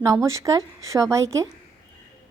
নমস্কার সবাইকে।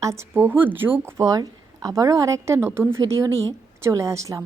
আজ বহু যুগ পর আবারও আর একটা নতুন ভিডিও নিয়ে চলে আসলাম।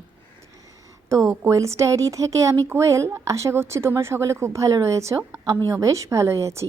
তো কোয়েলস ডায়েরি থেকে আমি কোয়েল। আশা করছি তোমরা সকলে খুব ভালো রয়েছো, আমিও বেশ ভালোই আছি।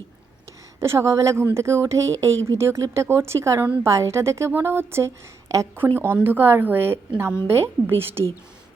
তো সকালবেলা ঘুম থেকে উঠেই এই ভিডিও ক্লিপটা করছি কারণ বাইরেটা দেখে মনে হচ্ছে এক্ষুনি অন্ধকার হয়ে নামবে বৃষ্টি।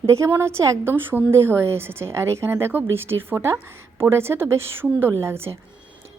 দেখে মনে হচ্ছে একদম সন্ধে হয়ে এসেছে। আর এখানে দেখো বৃষ্টির ফোঁটা পড়েছে, তো বেশ সুন্দর লাগছে।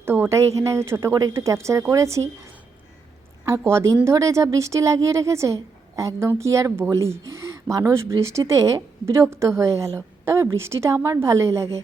তো ওটাই এখানে ছোট করে একটু ক্যাপচার করেছি। আর কদিন ধরে যা বৃষ্টি লাগিয়ে রেখেছে, একদম কি আর বলি। মানুষ বৃষ্টিতে বিরক্ত হয়ে গেল। তবে বৃষ্টিটা আমার ভালোই লাগে,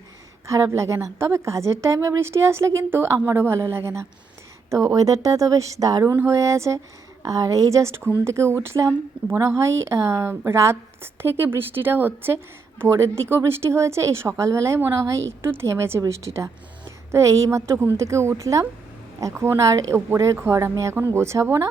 খারাপ লাগে না। তবে কাজের টাইমে বৃষ্টি আসলে কিন্তু আমারও ভালো লাগে না। তো ওয়েদারটা তো বেশ দারুণ হয়ে আছে। আর এই জাস্ট ঘুম থেকে উঠলাম, মনে হয় রাত থেকে বৃষ্টিটা হচ্ছে, ভোরের দিকেও বৃষ্টি হয়েছে, এই সকালবেলায় মনে হয় একটু থেমেছে বৃষ্টিটা। তো এইমাত্র ঘুম থেকে উঠলাম। এখন আর উপরের ঘর আমি এখন গোছাবো না।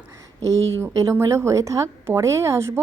এই এলোমেলো হয়ে থাক, পরে আসব।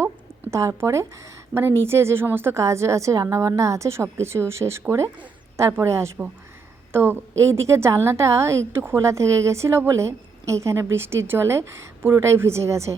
তারপরে মানে নিচে যে সমস্ত কাজ আছে, রান্নাবান্না আছে সব কিছু শেষ করে তারপরে আসব। তো এই দিকে জানলাটা একটু খোলা থেকে গেছিল বলে এইখানে বৃষ্টির জলে পুরোটাই ভিজে গেছে।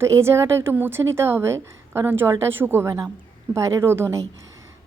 তো এই জায়গাটা একটু মুছে নিতে হবে, কারণ জলটা শুকোবে না, বাইরে রোদও নেই।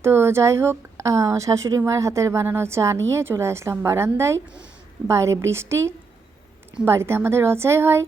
তো যাই হোক শাশুড়ি মার হাতের বানানো চা নিয়ে চলে আসলাম বারান্দায়। বাইরে বৃষ্টি, বাড়িতে আমাদের রচাই হয়,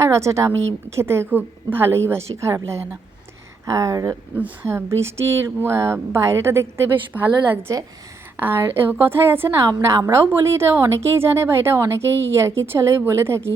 আর রচাটা আমি খেতে খুব ভালোই বাসি, খারাপ লাগে না। আর বৃষ্টির বাইরেটা দেখতে বেশ ভালো লাগছে। আর কথাই আছে না, আমরা, আমরাও বলি, এটা অনেকেই জানে বা এটা অনেকেই ইয়ার্কির ছলেই বলে থাকি,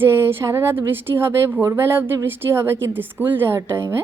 যে সারা রাত বৃষ্টি হবে, ভোরবেলা অবধি বৃষ্টি হবে, কিন্তু স্কুল যাওয়ার টাইমে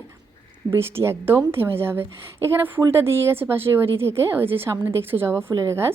বৃষ্টি একদম থেমে যাবে। এখানে ফুলটা দিয়ে গেছে পাশের বাড়ি থেকে, ওই যে সামনে দেখছ জবা ফুলের গাছ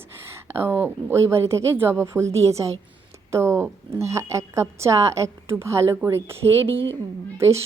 ওই বাড়ি থেকে জবা ফুল দিয়ে যায়। তো এক কাপ চা একটু ভালো করে খেয়ে নিই। বেশ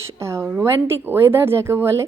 রোম্যান্টিক ওয়েদার যাকে বলে,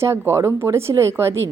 যা গরম পড়েছিল এ কদিন।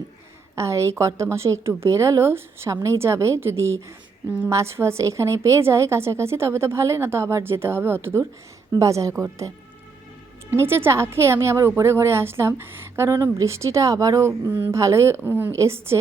আর এই কর্ত মাসে একটু বেরালো, সামনেই যাবে। যদি মাছ ফাছ এখানেই পেয়ে যায় কাছাকাছি, তবে তো ভালোই, না তো আবার যেতে হবে অত দূর বাজার করতে। নিচে চা খেয়ে আমি আবার উপরে ঘরে আসলাম। কারণ বৃষ্টিটা আবারও ভালোই এসছে।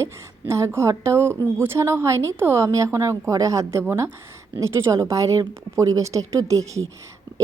আর ঘরটাও গুছানো হয়নি তো, আমি এখন আর ঘরে হাত দেবো না। একটু চলো বাইরের পরিবেশটা একটু দেখি।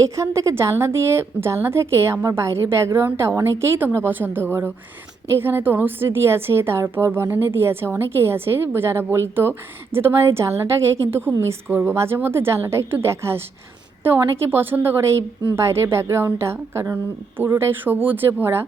এখান থেকে জানলা দিয়ে, জানলা থেকে আমার বাইরের ব্যাকগ্রাউন্ডটা অনেকেই তোমরা পছন্দ করো। এখানে তো অনুশ্রী দিয়ে আছে, তারপর বনানি দিয়ে আছে, অনেকেই আছে যারা বলতো যে, তোমার এই জানলাটাকে কিন্তু খুব মিস করব। মাঝে মধ্যে জানলাটা একটু দেখাস। তো অনেকে পছন্দ করে এই বাইরের ব্যাকগ্রাউন্ডটা কারণ পুরোটাই সবুজে ভরা।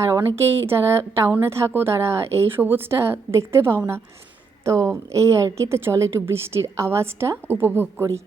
আর অনেকেই যারা টাউনে থাকো, তারা এই সবুজটা দেখতে পাও না। তো এই আর কি, তো চলে একটু বৃষ্টির আওয়াজটা উপভোগ করি।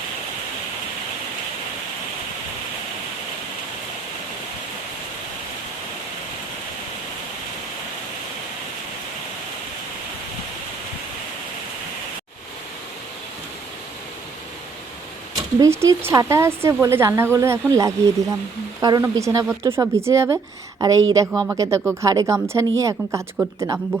বৃষ্টির ছাটা আসছে বলে জানলাগুলো এখন লাগিয়ে দিলাম। কারণ বিছানাপত্র সব ভিজে যাবে। আর এই দেখো আমাকে দেখো ঘাড়ে গামছা নিয়ে এখন কাজ করতে নামবো।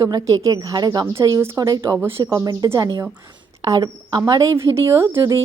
তোমরা কে কে ঘাড়ে গামছা ইউজ করো একটু অবশ্যই কমেন্টে জানিও। আর আমার এই ভিডিও যদি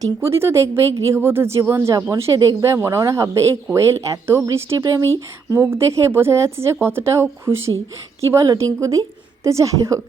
টিঙ্কুদি তো দেখবে গৃহবধূ জীবনযাপন সে দেখবে, আর মনে মনে হবে এই কোয়েল এত বৃষ্টিপ্রেমী মুখ দেখে বোঝা যাচ্ছে যে কতটাও খুশি। কি বলো টিঙ্কুদি? তো যাই হোক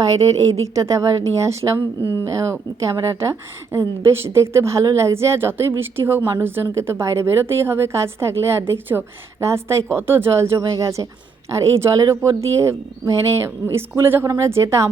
বাইরের এই দিকটাতে আবার নিয়ে আসলাম ক্যামেরাটা। বেশ দেখতে ভালো লাগছে আর যতই বৃষ্টি হোক, মানুষজনকে তো বাইরে বেরোতেই হবে কাজ থাকলে। আর দেখছ, রাস্তায় কত জল জমে গেছে। আর এই জলের ওপর দিয়ে মানে স্কুলে যখন আমরা যেতাম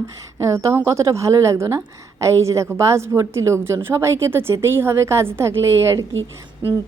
তখন কতটা ভালো লাগতো না? আর এই যে দেখো, বাস ভর্তি লোকজন, সবাইকে তো যেতেই হবে কাজ থাকলে। আর কি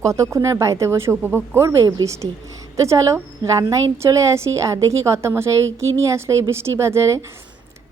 কতক্ষণ আর বাড়িতে বসে উপভোগ করবে এই বৃষ্টি? তো চলো, রান্নায় চলে আসি আর দেখি কত মশাই কী নিয়ে আসলো এই বৃষ্টি বাজারে।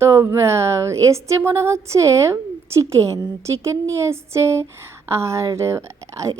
তো এসছে মনে হচ্ছে চিকেন চিকেন নিয়ে এসছে আর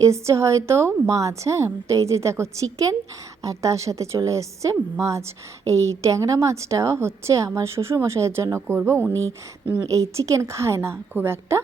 এসছে হয়তো মাছ হ্যাঁ? তো এই যে দেখো চিকেন আর তার সাথে চলে এসছে মাছ। এই ট্যাংরা মাছটা হচ্ছে আমার শ্বশুরমশাইয়ের জন্য করব, উনি এই চিকেন খায় না খুব একটা,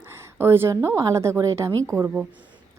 ওই জন্য আলাদা করে এটা আমি করব।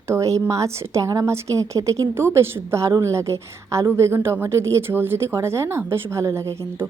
তো এই মাছ, ট্যাংরা মাছ কিনে খেতে কিন্তু বেশ দারুণ লাগে। আলু, বেগুন, টমেটো দিয়ে ঝোল যদি করা যায় না, বেশ ভালো লাগে কিন্তু।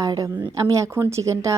আর আমি এখন চিকেনটা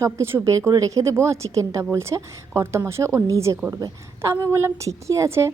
সব কিছু বের করে রেখে দেবো আর চিকেনটা বলছে কর্তমশাই ও নিজে করবে। তা আমি বললাম, ঠিকই আছে।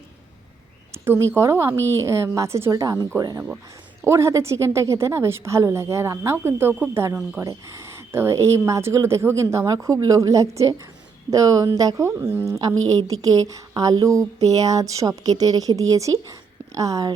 তুমি করো, আমি মাছের ঝোলটা আমি করে নেব। ওর হাতে চিকেনটা খেতে না বেশ ভালো লাগে, আর রান্নাও কিন্তু খুব দারুণ করে। তো এই মাছগুলো দেখেও কিন্তু আমার খুব লোভ লাগছে। তো দেখো আমি এইদিকে আলু, পেঁয়াজ সব কেটে রেখে দিয়েছি। আর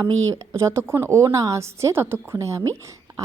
আমি যতক্ষণ ও না আসছে, ততক্ষণে আমি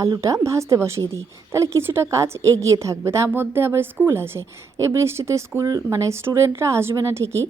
আলুটা ভাজতে বসিয়ে দিই। তাহলে কিছুটা কাজ এগিয়ে থাকবে। তার মধ্যে আবার স্কুল আছে। এই বৃষ্টিতে স্কুল মানে স্টুডেন্টরা আসবে না ঠিকই।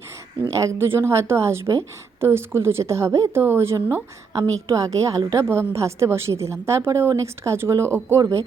এক দুজন হয়তো আসবে, তো স্কুল তো যেতে হবে। তো ওই জন্য আমি একটু আগে আলুটা ভাজতে বসিয়ে দিলাম। তারপরে ও নেক্সট কাজগুলো ও করবে।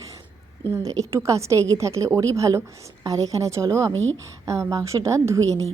একটু কাজটা এগিয়ে থাকলে ওরই ভালো। আর এখানে চলো আমি মাংসটা ধুয়ে নিই।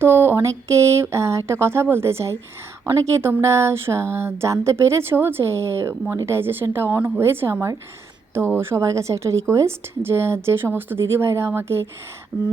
তো অনেককেই আহ, একটা কথা বলতে চাই। অনেকেই তোমরা জানতে পেরেছ যে মনিটাইজেশনটা অন হয়েছে আমার। তো সবার কাছে একটা রিকোয়েস্ট যে যে সমস্ত দিদি ভাইরা আমাকে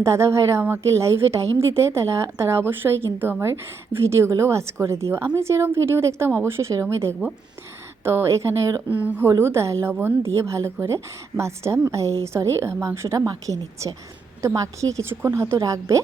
দাদা ভাইরা আমাকে লাইভে টাইম দিতে তারা তারা অবশ্যই কিন্তু আমার ভিডিওগুলো ওয়াচ করে দিও। আমি যেরকম ভিডিও দেখতাম অবশ্যই সেরকমই দেখব। তো এখানে হলুদ আর লবণ দিয়ে ভালো করে মাছটা, এই সরি মাংসটা মাখিয়ে নিচ্ছে। তো মাখিয়ে কিছুক্ষণ হয়তো রাখবে।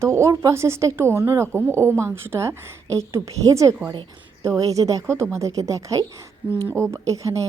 তো ওর প্রসেসটা একটু অন্যরকম। ও মাংসটা একটু ভেজে করে। তো এই যে দেখো, তোমাদেরকে দেখাই। ও এখানে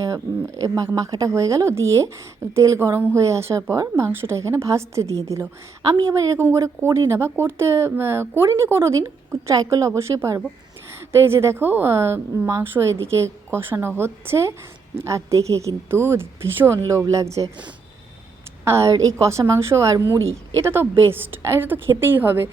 মাখাটা হয়ে গেল। দিয়ে তেল গরম হয়ে আসার পর মাংসটা এখানে ভাজতে দিয়ে দিল। আমি আবার এরকম করে করি না বা করতে করিনি কোনো দিন ট্রাই করলে অবশ্যই পারব। তো এই যে দেখো মাংস এদিকে কষানো হচ্ছে আর দেখে কিন্তু ভীষণ লোভ লাগছে। আর এই কষা মাংস আর মুড়ি, এটা তো বেস্ট আর এটা তো খেতেই হবে।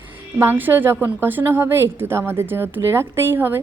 মাংস যখন কষানো হবে, একটু তো আমাদের জন্য তুলে রাখতেই হবে।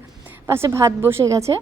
পাশে ভাত বসে গেছে।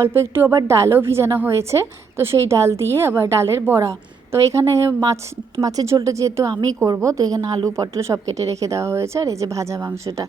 অল্প একটু আবার ডালও ভিজানো হয়েছে, তো সেই ডাল দিয়ে আবার ডালের বড়া। তো এখানে মাছ, মাছের ঝোলটা যেহেতু আমি করব, তো এখানে আলু, পটল সব কেটে রেখে দেওয়া হয়েছে, আর এই যে ভাজা মাংসটা।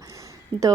তো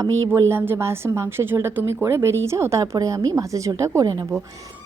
আমি বললাম যে মাছ, মাংসের ঝোলটা তুমি করে বেরিয়ে যাও, তারপরে আমি মাছের ঝোলটা করে নেব।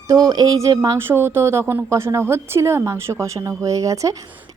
তো এই যে মাংস তো তখন কষানো হচ্ছিল আর মাংস কষানো হয়ে গেছে।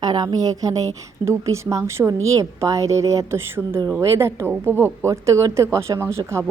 আর আমি এখানে দু পিস মাংস নিয়ে বাইরের এত সুন্দর ওয়েদারটা উপভোগ করতে করতে কষা মাংস খাব।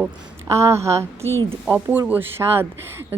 আহা, কি অপূর্ব স্বাদ!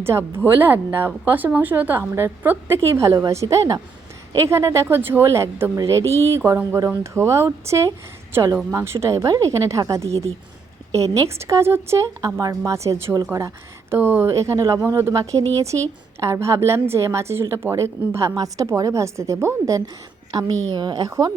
যা ভোলার না, কষা মাংস তো আমরা প্রত্যেকেই ভালোবাসি, তাই না? এখানে দেখো ঝোল একদম রেডি গরম গরম ধোয়া উঠছে। চলো মাংসটা এবার এখানে ঢাকা দিয়ে দিই। এ নেক্সট কাজ হচ্ছে আমার মাছের ঝোল করা। তো এখানে লবণ হলুদ মাখিয়ে নিয়েছি আর ভাবলাম যে মাছের ঝোলটা পরে মাছটা পরে ভাজতে দেবো। দেন আমি, এখন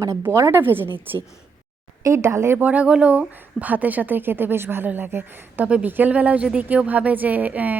মানে বড়াটা ভেজে নিচ্ছি। এই ডালের বড়াগুলো ভাতের সাথে খেতে বেশ ভালো লাগে। তবে বিকেলবেলাও যদি কেউ ভাবে যে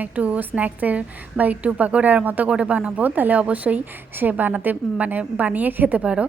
একটু স্ন্যাক্সের বা একটু পাকোড়ার মতো করে বানাবো, তাহলে অবশ্যই সে বানাতে মানে বানিয়ে খেতে পারো।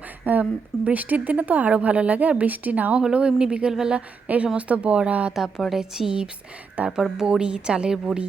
বৃষ্টির দিনে তো আরও ভালো লাগে, আর বৃষ্টি নাও হলেও এমনি বিকেলবেলা এই সমস্ত বড়া, তারপরে চিপস, তারপর বড়ি, চালের বড়ি,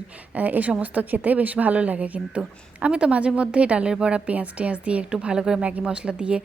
এ সমস্ত খেতে বেশ ভালো লাগে কিন্তু। আমি তো মাঝে মধ্যেই ডালের বড়া, পেঁয়াজ টেঁয়াজ দিয়ে একটু ভালো করে ম্যাগি মশলা দিয়ে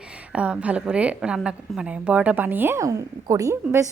ভালো করে রান্না মানে বড়াটা বানিয়ে করি। বেশ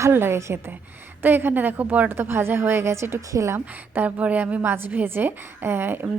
ভালো লাগে খেতে। তো এখানে দেখো বড়টা তো ভাজা হয়ে গেছে, একটু খেলাম। তারপরে আমি মাছ ভেজে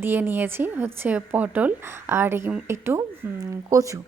দিয়ে নিয়েছি হচ্ছে পটল আর একটু কচু।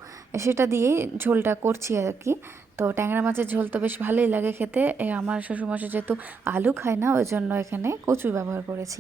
সেটা দিয়েই ঝোলটা করছি আর কি তো ট্যাংরা মাছের ঝোল তো বেশ ভালোই লাগে খেতে। আমার শ্বশুরমশাই যেহেতু আলু খায় না, ওই জন্য এখানে কচু ব্যবহার করেছি।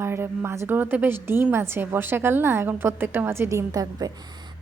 আর মাছগুলোতে বেশ ডিম আছে। বর্ষাকাল না, এখন প্রত্যেকটা মাছে ডিম থাকবে।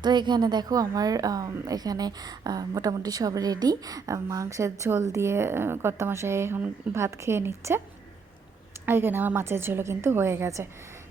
তো এখানে দেখো আমার এখানে মোটামুটি সব রেডি মাংসের ঝোল দিয়ে কর্তামশাই এখন ভাত খেয়ে নিচ্ছে। আর এখানে আমার মাছের ঝোলও কিন্তু হয়ে গেছে।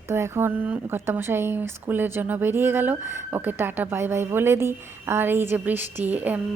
তো এখন কর্তামশাই স্কুলের জন্য বেরিয়ে গেল। ওকে টাটা, বাই বাই বলে দিই। আর এই যে বৃষ্টি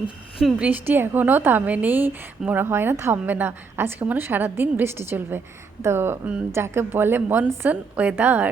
বৃষ্টি এখনও থামেনি। মনে হয় না থামবে না। আজকে মনে সারাদিন বৃষ্টি চলবে। তো যাকে বলে মনসুন ওয়েদার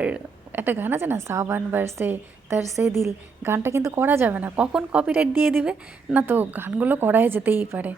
একটা গান আছে না, সাবান বারসে তার সে দিল, গানটা কিন্তু করা যাবে না। কখন কপিরাইট দিয়ে দিবে? না তো গানগুলো করাই যেতেই পারে।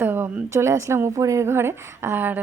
তো চলে আসলাম উপরের ঘরে, আর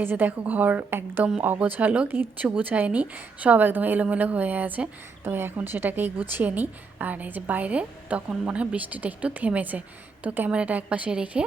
এই যে দেখো ঘর একদম অগোছালো, কিচ্ছু গুছায়নি, সব একদম এলোমেলো হয়ে আছে। তো এখন সেটাকেই গুছিয়ে নিই। আর এই যে বাইরে, তখন মনে হয় বৃষ্টিটা একটু থেমেছে। তো ক্যামেরাটা এক পাশে রেখে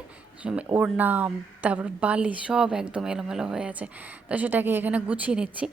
ওর নাম তারপর বালি সব একদম এলোমেলো হয়ে আছে। তো সেটাকে এখানে গুছিয়ে নিচ্ছি।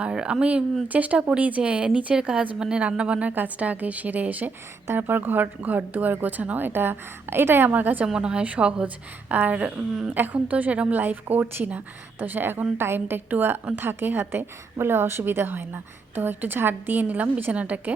আর আমি চেষ্টা করি যে নিচের কাজ মানে রান্নাবান্নার কাজটা আগে সেরে এসে তারপর ঘর ঘর দুয়ার গোছানো, এটা, এটাই আমার কাছে মনে হয় সহজ। আর এখন তো সেরকম লাইভ করছি না। তো সে, এখন টাইমটা একটু থাকে হাতে, বলে অসুবিধা হয় না। তো একটু ঝাড় দিয়ে নিলাম বিছানাটাকে।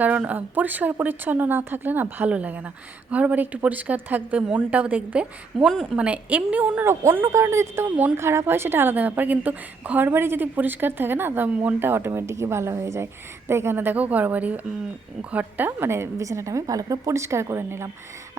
কারণ পরিষ্কার পরিচ্ছন্ন না থাকলে না ভালো লাগে না। ঘর বাড়ি একটু পরিষ্কার থাকবে, মনটাও দেখবে। মন মানে এমনি অন্য অন্য কারণে যদি তোমার মন খারাপ হয় সেটা আলাদা ব্যাপার। কিন্তু ঘর বাড়ি যদি পরিষ্কার থাকে না তো মনটা অটোমেটিকই ভালো হয়ে যায়। তো এখানে দেখো ঘর বাড়ি ঘরটা মানে বিছানাটা আমি ভালো করে পরিষ্কার করে নিলাম।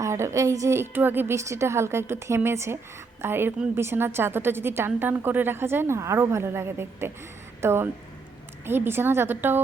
আর এই যে একটু আগে বৃষ্টিটা হালকা একটু থেমেছে, আর এরকম বিছানার চাদরটা যদি টান টান করে রাখা যায় না আরও ভালো লাগে দেখতে। তো এই বিছানা চাদরটাও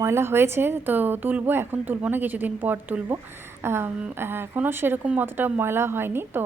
ময়লা হয়েছে তো তুলবো, এখন তুলবো না, কিছুদিন পর তুলবো। এখনও সেরকম অতটা ময়লা হয়নি তো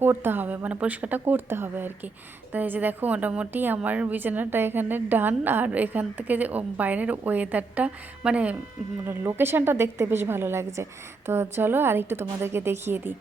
করতে হবে মানে পরিষ্কারটা করতে হবে আর কি। তো এই যে দেখো, মোটামুটি আমার বিছানাটা এখানে ডান, আর এখান থেকে যে বাইরের ওয়েদারটা মানে লোকেশানটা দেখতে বেশ ভালো লাগছে। তো চলো আর একটু তোমাদেরকে দেখিয়ে দিই।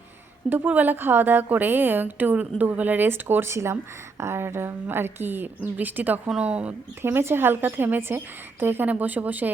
দুপুরবেলা খাওয়া দাওয়া করে একটু দুপুরবেলা রেস্ট করছিলাম। আর আর কি, বৃষ্টি তখনও থেমেছে, হালকা থেমেছে। তো এখানে বসে বসে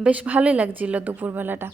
বেশ ভালোই লাগছিল দুপুরবেলাটা।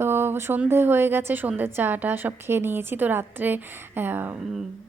তো সন্ধে হয়ে গেছে সন্ধ্যের চাটা সব খেয়ে নিয়েছি। তো রাত্রে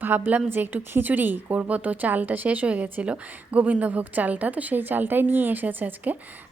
ভাবলাম যে একটু খিচুড়ি করব। তো চালটা শেষ হয়ে গেছিল, গোবিন্দভোগ চালটা। তো সেই চালটাই নিয়ে এসেছে আজকে।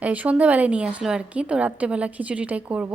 এই সন্ধেবেলায় নিয়ে আসলো আর কি। তো রাত্রেবেলা খিচুড়িটাই করব।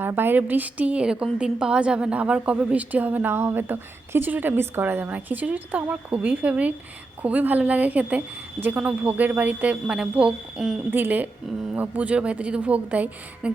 আর বাইরে বৃষ্টি, এরকম দিন পাওয়া যাবে না। আবার কবে বৃষ্টি হবে, না হবে, তো খিচুড়িটা মিস করা যাবে না। খিচুড়িটা তো আমার খুবই ফেভারিট খুবই ভালো লাগে খেতে। যে কোনো ভোগের বাড়িতে মানে ভোগ দিলে পুজোর বাড়িতে যদি ভোগ দেয়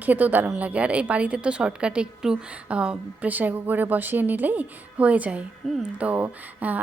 খেতেও দারুণ লাগে। আর এই বাড়িতে তো শর্টকাটে একটু প্রেশার কুকারে বসিয়ে নিলেই হয়ে যায়। তো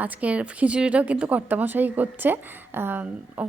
আজকের খিচুড়িটাও কিন্তু কর্তামশাই করছে।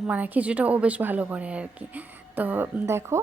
মানে খিচুড়িটা ও বেশ ভালো করে আর কি। তো দেখো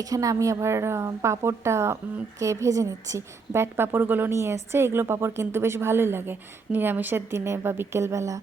এখানে আমি আবার আহ, পাঁপড়টা উম, কে ভেজে নিচ্ছি। ব্যাট পাঁপড়গুলো নিয়ে এসছে। এগুলো পাঁপড় কিন্তু বেশ ভালোই লাগে। নিরামিষের দিনে বা বিকেলবেলা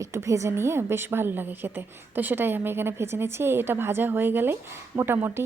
একটু ভেজে নিয়ে বেশ ভালো লাগে খেতে। তো সেটাই আমি এখানে ভেজে নিচ্ছি। এটা ভাজা হয়ে গেলেই মোটামুটি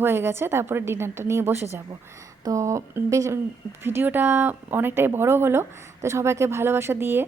হয়ে গেছে। তারপরে ডিনারটা নিয়ে বসে যাব। তো বেশ ভিডিওটা অনেকটাই বড় হলো। তো সবাইকে ভালোবাসা দিয়ে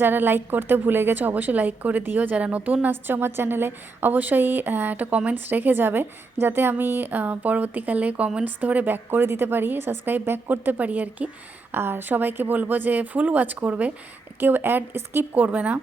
যারা লাইক করতে ভুলে গেছো অবশ্যই লাইক করে দিও। যারা নতুন আসছো আমার চ্যানেলে অবশ্যই একটা কমেন্টস রেখে যাবে। যাতে আমি পরবর্তীকালে কমেন্টস ধরে ব্যাক করে দিতে পারি সাবস্ক্রাইব ব্যাক করতে পারি আর কি। আর সবাইকে বলব যে ফুল ওয়াচ করবে। কেউ অ্যাড স্কিপ করবে না।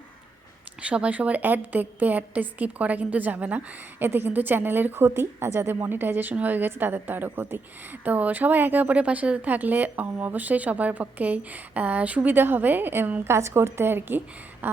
সবাই সবার অ্যাড দেখবে অ্যাডটা স্কিপ করা কিন্তু যাবে না। এতে কিন্তু চ্যানেলের ক্ষতি আর যাদের মনিটাইজেশন হয়ে গেছে তাদের তো আরও ক্ষতি। তো সবাই একে অপরের পাশে থাকলে অবশ্যই সবার পক্ষেই সুবিধা হবে কাজ করতে আর কি।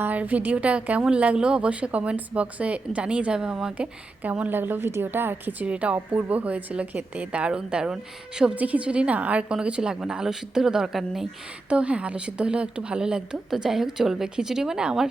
আর ভিডিওটা কেমন লাগল অবশ্যই কমেন্টস বক্সে জানিয়ে যাবে আমাকে কেমন লাগল ভিডিওটা। আর খিচুড়িটা অপূর্ব হয়েছিল খেতে, দারুণ দারুণ। সবজি খিচুড়ি না, আর কোনো কিছু লাগবে না। আলু সিদ্ধরও দরকার নেই। তো হ্যাঁ আলু সিদ্ধ হলেও একটু ভালো লাগতো। তো যাই হোক, চলবে। খিচুড়ি মানে আমার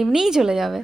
এমনিই চলে যাবে।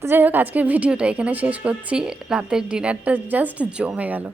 তো যাই হোক, আজকের ভিডিওটা এখানে শেষ করছি। রাতের ডিনারটা জাস্ট জমে গেল।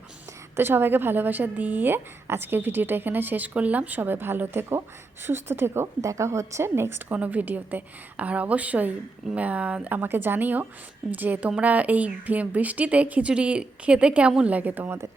তো সবাইকে ভালোবাসা দিয়ে আজকের ভিডিওটা এখানে শেষ করলাম। সবাই ভালো থেকো, সুস্থ থেকো। দেখা হচ্ছে নেক্সট কোনো ভিডিওতে। আর অবশ্যই আমাকে জানিও যে তোমরা এই বৃষ্টিতে খিচুড়ি খেতে কেমন লাগে তোমাদের।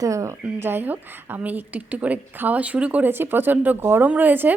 তো যাই হোক, আমি একটু একটু করে খাওয়া শুরু করেছি। প্রচণ্ড গরম রয়েছে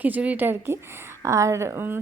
খিচুড়িটা আর কি। আর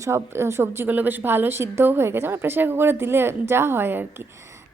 সব, সবজিগুলো বেশ ভালো সিদ্ধও হয়ে গেছে। মানে প্রেশার কুকারে দিলে যা হয় আর কি।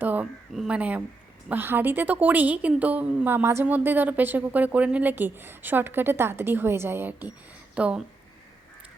তো মানে হাঁড়িতে তো করি, কিন্তু মাঝে মধ্যেই ধরো প্রেশার কুকারে করে নিলে কি শর্টকাটে তাড়াতাড়ি হয়ে যায় আর কি। তো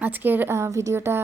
আজকের ভিডিওটা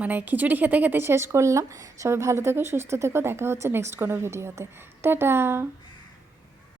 মানে খিচুড়ি খেতে খেতে শেষ করলাম। সবাই ভালো থেকো, সুস্থ থেকো, দেখা হচ্ছে নেক্সট কোনো ভিডিওতে। টাটা!